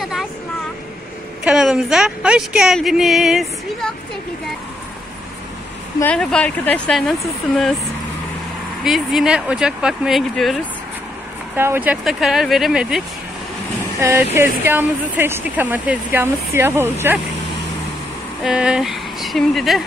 arkadaşlar. Kanalımıza hoş geldiniz. Vlog çekeceğiz. Merhaba arkadaşlar nasılsınız? Biz yine ocak bakmaya gidiyoruz. Daha ocakta karar veremedik. Ee, tezgahımızı seçtik ama tezgahımız siyah olacak. Ee, şimdi de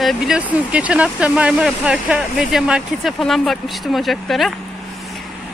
e, biliyorsunuz geçen hafta Marmara Park'a, Media Market'e falan bakmıştım ocaklara.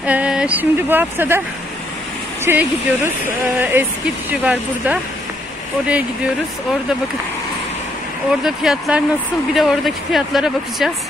Ee, şimdi bu haftada şeye gidiyoruz. Ee, Eskitçi var burada. Oraya gidiyoruz. Orada bakın. Orada fiyatlar nasıl? Bir de oradaki fiyatlara bakacağız.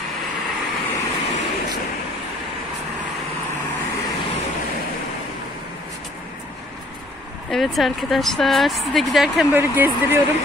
Evet arkadaşlar. Sizi de giderken böyle gezdiriyorum.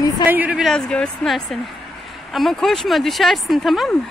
Nisan yürü biraz görsünler seni. Ama koşma düşersin tamam mı?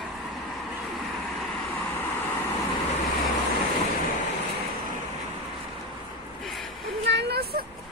Bunlar nasıl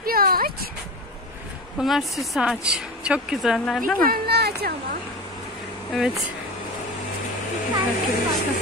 bir ağaç? Bunlar süs ağaç. Çok güzeller Bir değil mi? tane ağaç ama. Evet. Bir Arkadaşlar.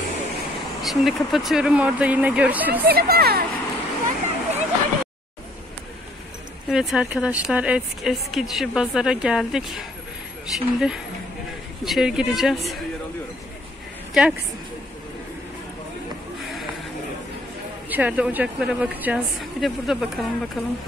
Şimdi kapatıyorum. Orada yine görüşürüz. Evet arkadaşlar eski, eskici pazara geldik. Şimdi içeri gireceğiz. Gel kızım. İçeride ocaklara bakacağız. Bir de burada bakalım bakalım.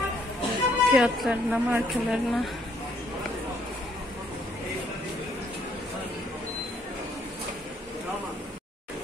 Fiyatlarına, markalarına.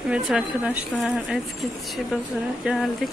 Evet arkadaşlar eskici pazara geldik.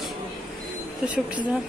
Bu çok güzel.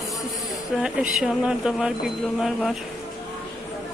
Süsler, eşyalar da var, biblolar var.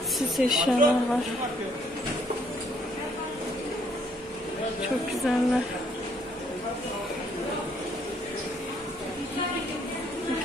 Süs eşyalar var. Çok güzeller.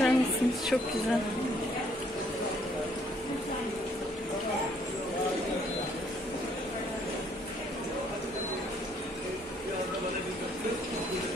Bakar mısınız? Çok güzel.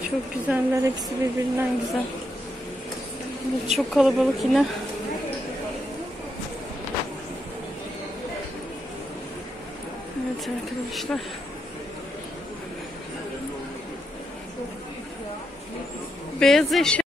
Çok güzeller. Hepsi birbirinden güzel. Çok kalabalık yine. Evet arkadaşlar. Beyaz eşya.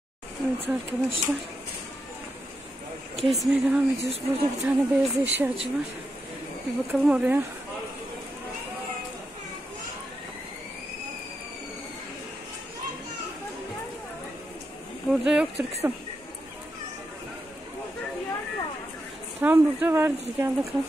Evet arkadaşlar. Gezmeye devam ediyoruz. Burada bir tane beyaz eşyacı var. Bir bakalım oraya. Burada yoktur kızım. Tam burada vardır. Gel bakalım.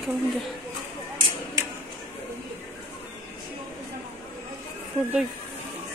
Bakalım gel. Burada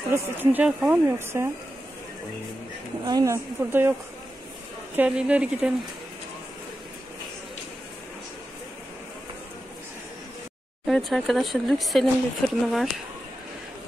burası ikinci el falan mı yoksa ya? Aynen burada yok. Gel ileri gidelim. Evet arkadaşlar Lüksel'in bir fırını var.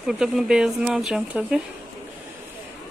Burada bunu beyazını alacağım tabi.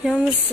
Yalnız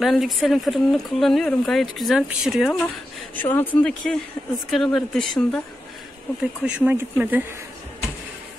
ben Lüksel'in fırınını kullanıyorum. Gayet güzel pişiriyor ama şu altındaki ızgaraları dışında o pek hoşuma gitmedi.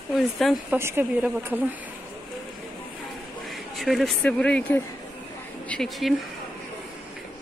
O yüzden başka bir yere bakalım. Şöyle size burayı çekeyim.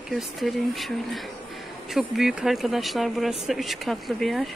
Göstereyim şöyle. Çok büyük arkadaşlar burası. Üç katlı bir yer.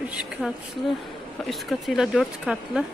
Üç katlı. Üst katıyla dört katlı.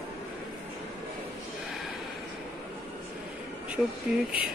Çok büyük.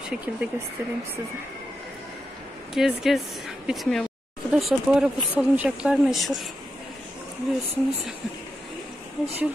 Bu şekilde göstereyim size. Gez gez bitmiyor. Arkadaşlar bu ara bu salıncaklar meşhur. Biliyorsunuz. meşhur.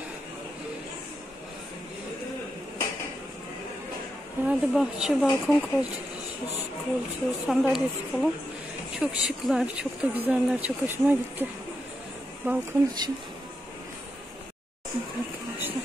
Herhalde bahçe, balkon koltuğu, koltuğu, sandalyesi falan. Çok şıklar, çok da güzeller. Çok hoşuma gitti. Balkon için. Evet arkadaşlar.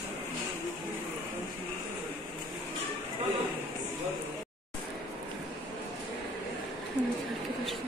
Evet arkadaşlar.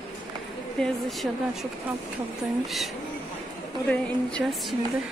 Beyaz eşyalar çok alt kattaymış. Oraya ineceğiz şimdi.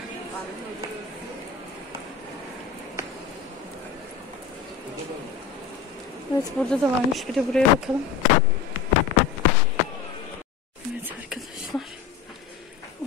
Evet burada da varmış. Bir de buraya bakalım. Evet arkadaşlar.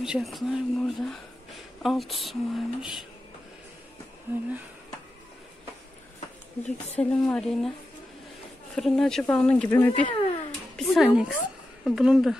Ocaklar burada. Alt su varmış. Böyle. Lükselim var yine. Fırın acaba onun gibi mi bir Bir saniye kızım. Bunun da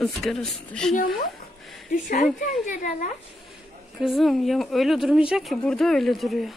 ızgarasıdır. şimdi. Düşer tencereler. Kızım ya öyle durmayacak ki burada öyle duruyor.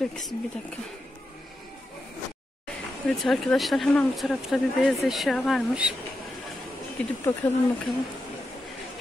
Dur kızım bir dakika. Evet arkadaşlar hemen bu tarafta bir beyaz eşya varmış. Gidip bakalım bakalım.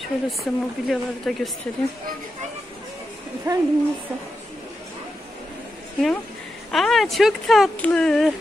Şöyle size mobilyaları da göstereyim. Efendim nasıl? Ne o? Aa çok tatlı.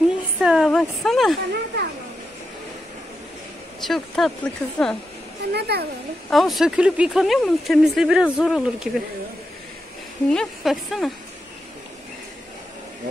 Nisa baksana. Bana da. Çok tatlı kızım. Bana da alalım. Ama sökülüp yıkanıyor mu? Temizliği biraz zor olur gibi. Ne? Baksana.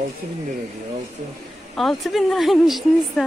6000 lira diyor 6. 6000 liraymış Nisa.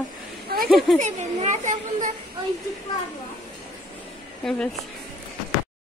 Ama çok seviyorum. Her tarafında oyuncaklar var. Evet.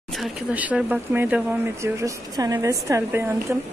Evet Arkadaşlar bakmaya devam ediyoruz. Bir tane Vestel beğendim.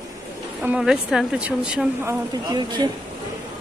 Ama Vestel'de çalışan abi diyor ki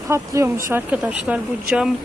patlıyormuş arkadaşlar bu cam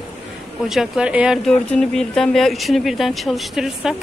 ocaklar. Eğer dördünü birden veya üçünü birden çalıştırırsak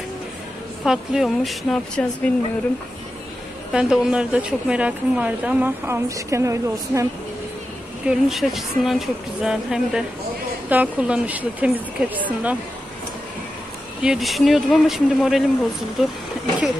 patlıyormuş. Ne yapacağız bilmiyorum. Ben de onları da çok merakım vardı ama almışken öyle olsun. Hem görünüş açısından çok güzel hem de daha kullanışlı temizlik açısından diye düşünüyordum ama şimdi moralim bozuldu. İki,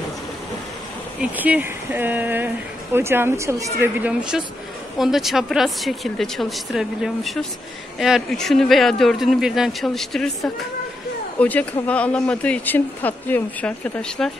iki eee, ocağını çalıştırabiliyormuşuz. Onu da çapraz şekilde çalıştırabiliyormuşuz. Eğer üçünü veya dördünü birden çalıştırırsak ocak hava alamadığı için patlıyormuş arkadaşlar.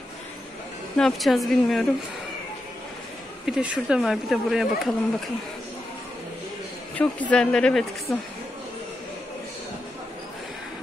Ne yapacağız bilmiyorum. Bir de şurada var bir de buraya bakalım bakalım. Çok güzeller evet kızım.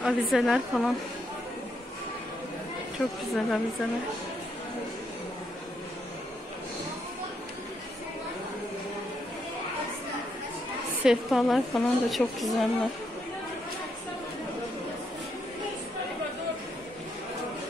Avizeler falan. Çok güzel avizeler. Sehpalar falan da çok güzeller.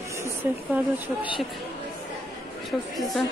Şu sehpa da çok şık. Çok güzel.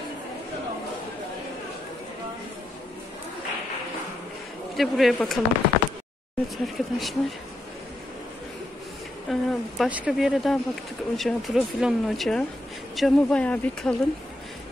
Bir de buraya bakalım. Evet arkadaşlar. Ee, Başka bir yere daha baktık ocağa, profilonun ocağı. Camı bayağı bir kalın.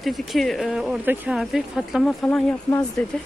Dedi ki e, oradaki abi patlama falan yapmaz dedi.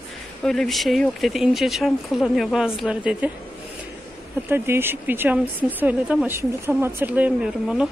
Öyle bir şey yok dedi. İnce cam kullanıyor bazıları dedi. Hatta değişik bir cam ismi söyledi ama şimdi tam hatırlayamıyorum onu.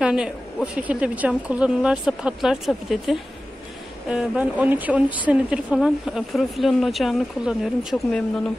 Yani o şekilde bir cam kullanırlarsa patlar tabii dedi. Ee, Ben 12-13 senedir falan e, profilonun ocağını kullanıyorum. Çok memnunum.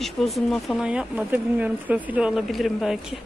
Hiç bozulma falan yapmadı. Bilmiyorum profilo alabilirim belki.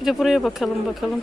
Bir de buraya bakalım bakalım.